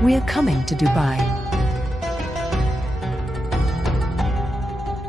We are coming to Dubai.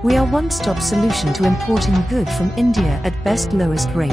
We are one-stop solution to importing good from India at best lowest rate.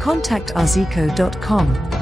Contact Aaziko.com